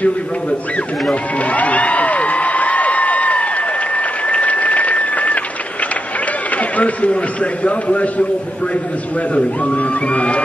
Julie Roberts kicking it off tonight. First, we want to say God bless you all for braving this weather and coming out tonight.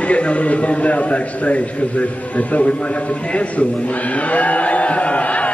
We're getting a little bummed out backstage because they, they thought we might have to cancel. And like, no,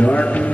dark.